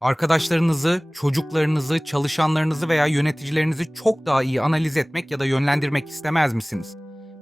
Arkadaşlarınızı, çocuklarınızı, çalışanlarınızı veya yöneticilerinizi çok daha iyi analiz etmek ya da yönlendirmek istemez misiniz?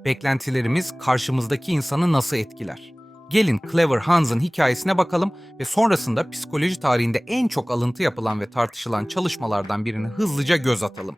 Beklentilerimiz karşımızdaki insanı nasıl etkiler? Gelin Clever Hans'ın hikayesine bakalım ve sonrasında psikoloji tarihinde en çok alıntı yapılan ve tartışılan çalışmalardan birini hızlıca göz atalım.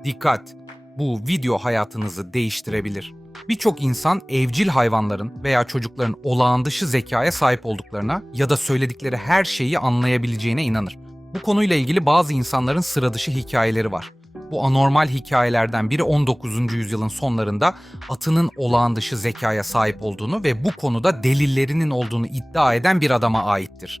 Dikkat! Bu video hayatınızı değiştirebilir. Birçok insan evcil hayvanların veya çocukların olağan dışı zekaya sahip olduklarına ya da söyledikleri her şeyi anlayabileceğine inanır. Bu konuyla ilgili bazı insanların sıra dışı hikayeleri var. Bu anormal hikayelerden biri 19. yüzyılın sonlarında atının olağan dışı zekaya sahip olduğunu ve bu konuda delillerinin olduğunu iddia eden bir adama aittir.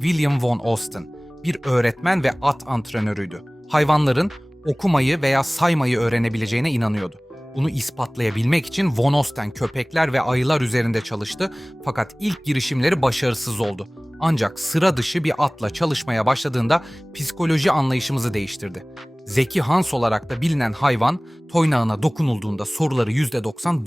William von Austen, bir öğretmen ve at antrenörüydü. Hayvanların okumayı veya saymayı öğrenebileceğine inanıyordu. Bunu ispatlayabilmek için Von Osten köpekler ve ayılar üzerinde çalıştı fakat ilk girişimleri başarısız oldu. Ancak sıra dışı bir atla çalışmaya başladığında psikoloji anlayışımızı değiştirdi. Zeki Hans olarak da bilinen hayvan toynağına dokunulduğunda soruları %90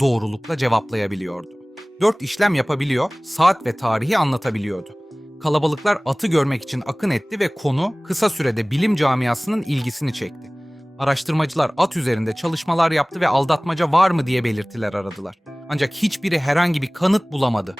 doğrulukla cevaplayabiliyordu. Dört işlem yapabiliyor, saat ve tarihi anlatabiliyordu. Kalabalıklar atı görmek için akın etti ve konu kısa sürede bilim camiasının ilgisini çekti. Araştırmacılar at üzerinde çalışmalar yaptı ve aldatmaca var mı diye belirtiler aradılar. Ancak hiçbiri herhangi bir kanıt bulamadı.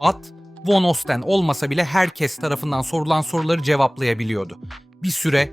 At, Von Osten olmasa bile herkes tarafından sorulan soruları cevaplayabiliyordu. Bir süre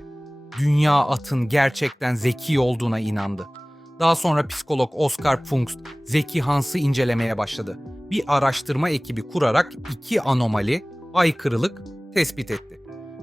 dünya atın gerçekten zeki olduğuna inandı. Daha sonra psikolog Oscar Pfungst Zeki Hans'ı incelemeye başladı. Bir araştırma ekibi kurarak iki anomali, aykırılık tespit etti.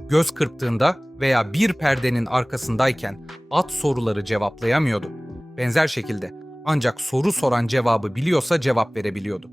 Göz kırptığında veya bir perdenin arkasındayken at soruları cevaplayamıyordu. Benzer şekilde ancak soru soran cevabı biliyorsa cevap verebiliyordu.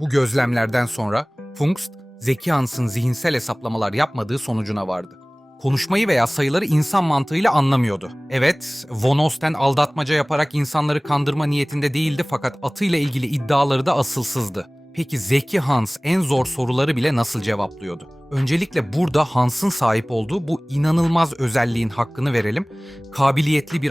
Bu gözlemlerden sonra Pfungst, Zeki Hans'ın zihinsel hesaplamalar yapmadığı sonucuna vardı. Konuşmayı veya sayıları insan mantığıyla anlamıyordu. Evet, Von Osten aldatmaca yaparak insanları kandırma niyetinde değildi fakat atıyla ilgili iddiaları da asılsızdı. Peki Zeki Hans en zor soruları bile nasıl cevaplıyordu? Öncelikle burada Hans'ın sahip olduğu bu inanılmaz özelliğin hakkını verelim. Kabiliyetli bir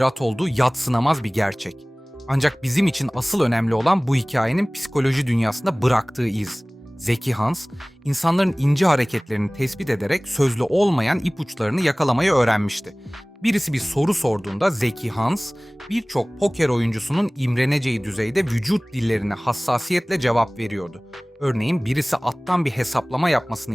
at olduğu yatsınamaz bir gerçek. Ancak bizim için asıl önemli olan bu hikayenin psikoloji dünyasında bıraktığı iz. Zeki Hans, insanların ince hareketlerini tespit ederek sözlü olmayan ipuçlarını yakalamayı öğrenmişti. Birisi bir soru sorduğunda Zeki Hans, birçok poker oyuncusunun imreneceği düzeyde vücut dillerine hassasiyetle cevap veriyordu. Örneğin birisi attan bir hesaplama yapmasını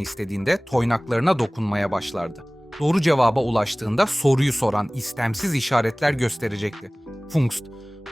istediğinde toynaklarına dokunmaya başlardı. Doğru cevaba ulaştığında soruyu soran istemsiz işaretler gösterecekti. Pfungst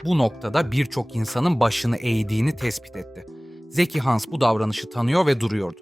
bu noktada birçok insanın başını eğdiğini tespit etti. Zeki Hans bu davranışı tanıyor ve duruyordu.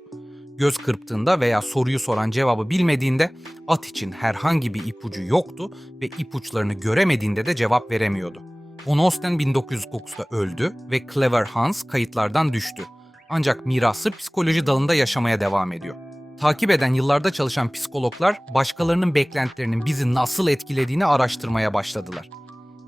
Göz kırptığında veya soruyu soran cevabı bilmediğinde at için herhangi bir ipucu yoktu ve ipuçlarını göremediğinde de cevap veremiyordu. Von Osten 1909'da öldü ve Clever Hans kayıtlardan düştü. Ancak mirası psikoloji dalında yaşamaya devam ediyor. Takip eden yıllarda çalışan psikologlar başkalarının beklentilerinin bizi nasıl etkilediğini araştırmaya başladılar.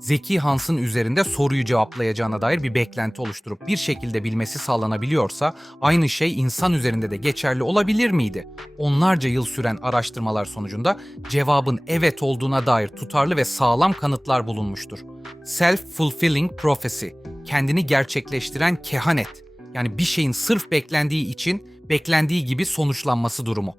Zeki Hans'ın üzerinde soruyu cevaplayacağına dair bir beklenti oluşturup bir şekilde bilmesi sağlanabiliyorsa aynı şey insan üzerinde de geçerli olabilir miydi? Onlarca yıl süren araştırmalar sonucunda cevabın evet olduğuna dair tutarlı ve sağlam kanıtlar bulunmuştur. Self-fulfilling prophecy, kendini gerçekleştiren kehanet. Yani bir şeyin sırf beklendiği için beklendiği gibi sonuçlanması durumu.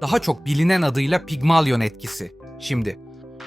Daha çok bilinen adıyla Pygmalion etkisi. Şimdi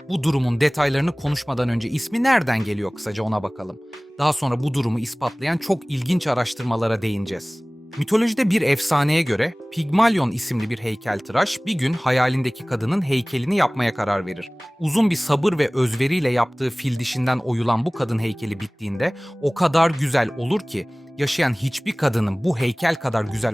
bu durumun detaylarını konuşmadan önce ismi nereden geliyor kısaca ona bakalım. Daha sonra bu durumu ispatlayan çok ilginç araştırmalara değineceğiz. Mitolojide bir efsaneye göre Pigmalion isimli bir heykeltıraş bir gün hayalindeki kadının heykelini yapmaya karar verir. Uzun bir sabır ve özveriyle yaptığı fil dişinden oyulan bu kadın heykeli bittiğinde o kadar güzel olur ki yaşayan hiçbir kadının bu heykel kadar güzel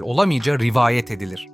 olamayacağı rivayet edilir.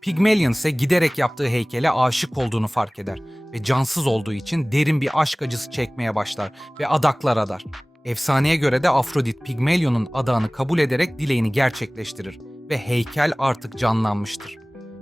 Pygmalion ise giderek yaptığı heykele aşık olduğunu fark eder ve cansız olduğu için derin bir aşk acısı çekmeye başlar ve adaklar adar. Efsaneye göre de Afrodit Pygmalion'un adağını kabul ederek dileğini gerçekleştirir ve heykel artık canlanmıştır.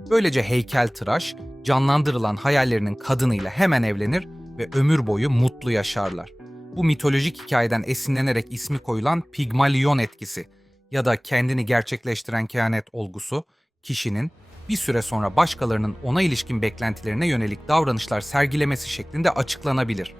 Böylece heykel tıraş, canlandırılan hayallerinin kadınıyla hemen evlenir ve ömür boyu mutlu yaşarlar. Bu mitolojik hikayeden esinlenerek ismi koyulan Pygmalion etkisi ya da kendini gerçekleştiren kehanet olgusu, kişinin bir süre sonra başkalarının ona ilişkin beklentilerine yönelik davranışlar sergilemesi şeklinde açıklanabilir.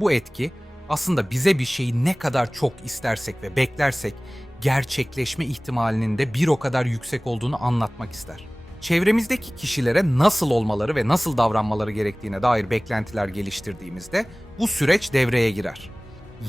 Bu etki aslında bize bir şeyi ne kadar çok istersek ve beklersek gerçekleşme ihtimalinin de bir o kadar yüksek olduğunu anlatmak ister. Çevremizdeki kişilere nasıl olmaları ve nasıl davranmaları gerektiğine dair beklentiler geliştirdiğimizde bu süreç devreye girer.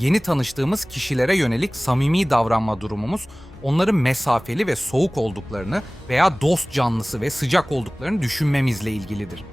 Yeni tanıştığımız kişilere yönelik samimi davranma durumumuz onların mesafeli ve soğuk olduklarını veya dost canlısı ve sıcak olduklarını düşünmemizle ilgilidir.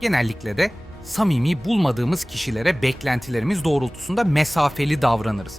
Genellikle de samimi bulmadığımız kişilere beklentilerimiz doğrultusunda mesafeli davranırız.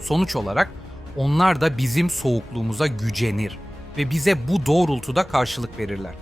Sonuç olarak onlar da bizim soğukluğumuza gücenir ve bize bu doğrultuda karşılık verirler.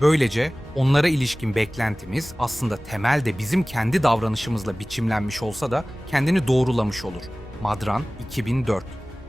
Böylece onlara ilişkin beklentimiz aslında temelde bizim kendi davranışımızla biçimlenmiş olsa da kendini doğrulamış olur. Madran 2004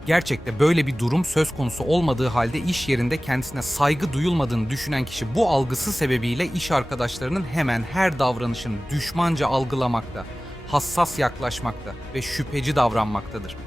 Gerçekte böyle bir durum söz konusu olmadığı halde iş yerinde kendisine saygı duyulmadığını düşünen kişi bu algısı sebebiyle iş arkadaşlarının hemen her davranışını düşmanca algılamakta, hassas yaklaşmakta ve şüpheci davranmaktadır.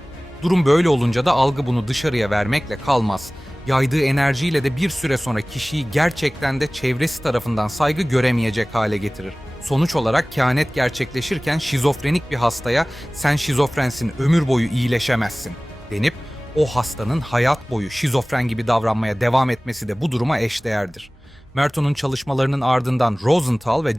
Durum böyle olunca da algı bunu dışarıya vermekle kalmaz. Yaydığı enerjiyle de bir süre sonra kişiyi gerçekten de çevresi tarafından saygı göremeyecek hale getirir. Sonuç olarak kehanet gerçekleşirken şizofrenik bir hastaya sen şizofrensin ömür boyu iyileşemezsin denip o hastanın hayat boyu şizofren gibi davranmaya devam etmesi de bu duruma eşdeğerdir. Merton'un çalışmalarının ardından Rosenthal ve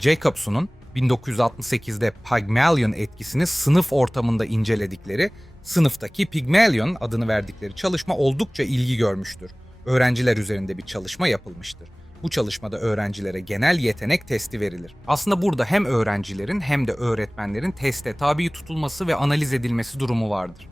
Jacobson'un 1968'de Pygmalion etkisini sınıf ortamında inceledikleri, sınıftaki Pygmalion adını verdikleri çalışma oldukça ilgi görmüştür. Öğrenciler üzerinde bir çalışma yapılmıştır. Bu çalışmada öğrencilere genel yetenek testi verilir. Aslında burada hem öğrencilerin hem de öğretmenlerin teste tabi tutulması ve analiz edilmesi durumu vardır.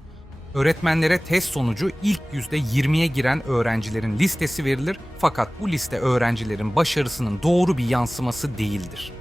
Öğretmenlere test sonucu ilk %20'ye giren öğrencilerin listesi verilir fakat bu liste öğrencilerin başarısının doğru bir yansıması değildir.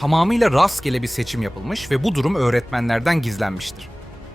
Tamamıyla rastgele bir seçim yapılmış ve bu durum öğretmenlerden gizlenmiştir.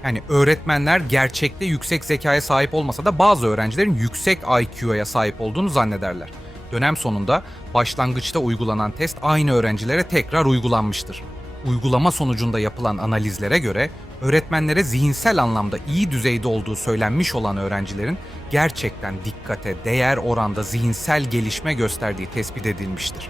Yani öğretmenler gerçekte yüksek zekaya sahip olmasa da bazı öğrencilerin yüksek IQ'ya sahip olduğunu zannederler. Dönem sonunda başlangıçta uygulanan test aynı öğrencilere tekrar uygulanmıştır. Uygulama sonucunda yapılan analizlere göre öğretmenlere zihinsel anlamda iyi düzeyde olduğu söylenmiş olan öğrencilerin gerçekten dikkate değer oranda zihinsel gelişme gösterdiği tespit edilmiştir.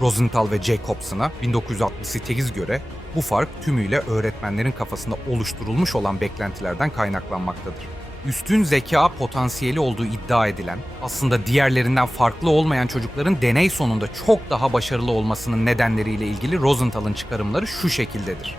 Rosenthal ve Jacobson'a 1968 göre bu fark tümüyle öğretmenlerin kafasında oluşturulmuş olan beklentilerden kaynaklanmaktadır. Üstün zeka potansiyeli olduğu iddia edilen, aslında diğerlerinden farklı olmayan çocukların deney sonunda çok daha başarılı olmasının nedenleriyle ilgili Rosenthal'ın çıkarımları şu şekildedir.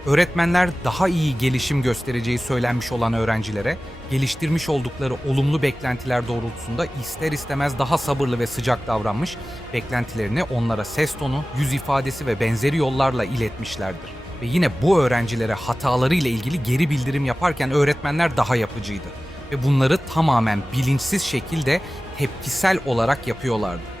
Öğretmenler daha iyi gelişim göstereceği söylenmiş olan öğrencilere geliştirmiş oldukları olumlu beklentiler doğrultusunda ister istemez daha sabırlı ve sıcak davranmış, beklentilerini onlara ses tonu, yüz ifadesi ve benzeri yollarla iletmişlerdir. Ve yine bu öğrencilere hataları ile ilgili geri bildirim yaparken öğretmenler daha yapıcıydı ve bunları tamamen bilinçsiz şekilde tepkisel olarak yapıyorlardı.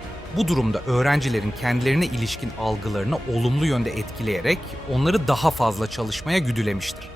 Bu durumda öğrencilerin kendilerine ilişkin algılarını olumlu yönde etkileyerek onları daha fazla çalışmaya güdülemiştir.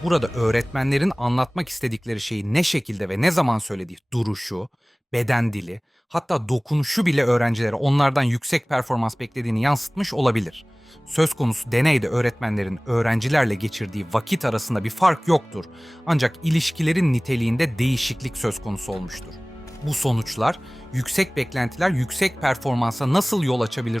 Burada öğretmenlerin anlatmak istedikleri şeyi ne şekilde ve ne zaman söylediği duruşu, beden dili, hatta dokunuşu bile öğrencilere onlardan yüksek performans beklediğini yansıtmış olabilir. Söz konusu deneyde öğretmenlerin öğrencilerle geçirdiği vakit arasında bir fark yoktur. Ancak ilişkilerin niteliğinde değişiklik söz konusu olmuştur. Bu sonuçlar yüksek beklentiler yüksek performansa nasıl yol açabilir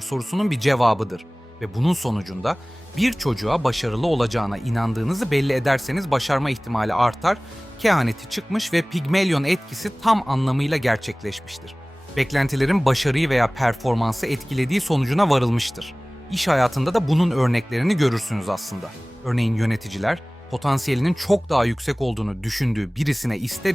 sorusunun bir cevabıdır ve bunun sonucunda bir çocuğa başarılı olacağına inandığınızı belli ederseniz başarma ihtimali artar, kehaneti çıkmış ve Pygmalion etkisi tam anlamıyla gerçekleşmiştir. Beklentilerin başarıyı veya performansı etkilediği sonucuna varılmıştır. İş hayatında da bunun örneklerini görürsünüz aslında. Örneğin yöneticiler potansiyelinin çok daha yüksek olduğunu düşündüğü birisine ister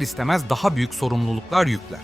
istemez daha büyük sorumluluklar yükler.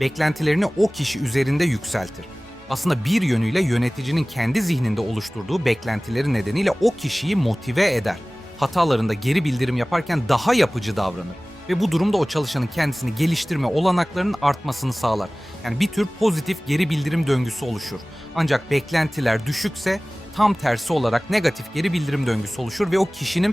Beklentilerini o kişi üzerinde yükseltir. Aslında bir yönüyle yöneticinin kendi zihninde oluşturduğu beklentileri nedeniyle o kişiyi motive eder. Hatalarında geri bildirim yaparken daha yapıcı davranır ve bu durumda o çalışanın kendisini geliştirme olanaklarının artmasını sağlar. Yani bir tür pozitif geri bildirim döngüsü oluşur. Ancak beklentiler düşükse tam tersi olarak negatif geri bildirim döngüsü oluşur ve o kişinin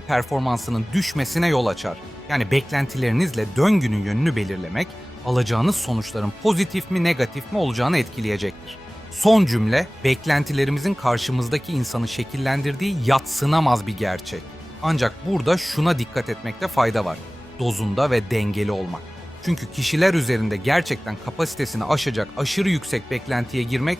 performansının düşmesine yol açar. Yani beklentilerinizle döngünün yönünü belirlemek, alacağınız sonuçların pozitif mi negatif mi olacağını etkileyecektir. Son cümle, beklentilerimizin karşımızdaki insanı şekillendirdiği yatsınamaz bir gerçek. Ancak burada şuna dikkat etmekte fayda var. Dozunda ve dengeli olmak. Çünkü kişiler üzerinde gerçekten kapasitesini aşacak aşırı yüksek beklentiye girmek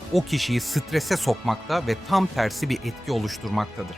o kişiyi strese sokmakta ve tam tersi bir etki oluşturmaktadır.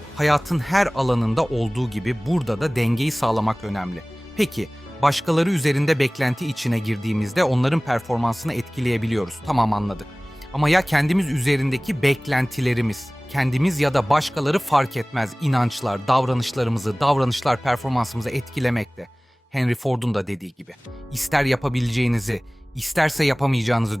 Hayatın her alanında olduğu gibi burada da dengeyi sağlamak önemli. Peki başkaları üzerinde beklenti içine girdiğimizde onların performansını etkileyebiliyoruz. Tamam anladık. Ama ya kendimiz üzerindeki beklentilerimiz, kendimiz ya da başkaları fark etmez inançlar, davranışlarımızı, davranışlar performansımızı etkilemekte. Henry Ford'un da dediği gibi. İster yapabileceğinizi, isterse yapamayacağınızı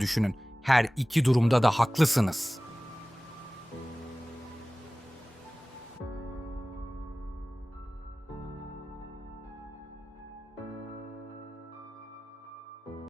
düşünün. Her iki durumda da haklısınız.